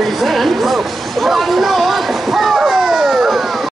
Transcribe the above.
presents. Oh, no,